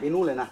ไปนู่นเลยนะ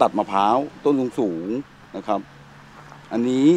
ตัดมะพร้าวต้นสูงๆนะครับ อันนี้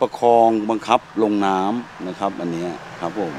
ประคองบังคับลงน้ำนะครับ อันนี้ครับผม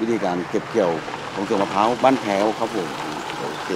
วิธีการเก็บเกี่ยวของสวนมะพร้าวบ้านแพ้วครับผมโอเค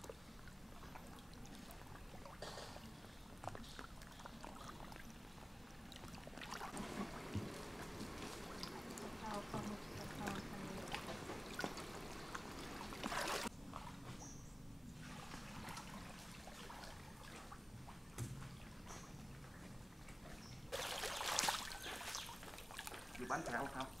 บ้า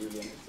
Gracias.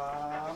Ah.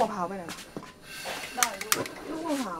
มะพร้าไปไหนลูกมะพร้า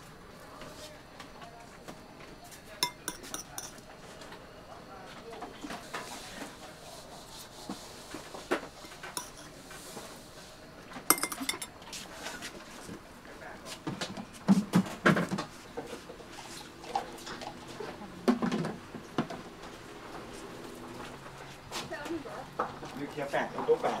เคลียร์แปดโต๊ะแปด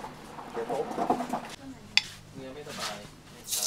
เคลียร์โต๊ะเมียไม่สบายไม่เช้า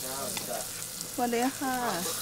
เจ้าจะสวัสดีค่ะ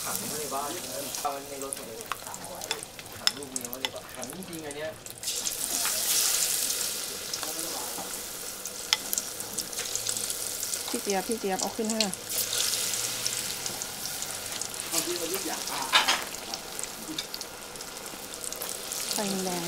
ขังไว้ในบ้านเอาไว้ในรถหมดเลยขังลูกเมียไว้ในบ้านขังจริงๆอันเนี้ยพี่เจี๊ยบพี่เจี๊ยบเอาขึ้นให้หน่อยบางทีเรายุบอย่างอะไฟมันแรง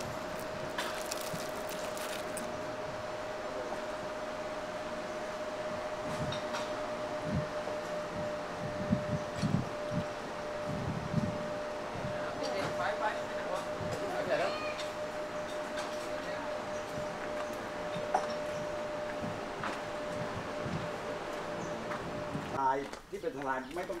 ทลางเฉาะนไม่ต้อง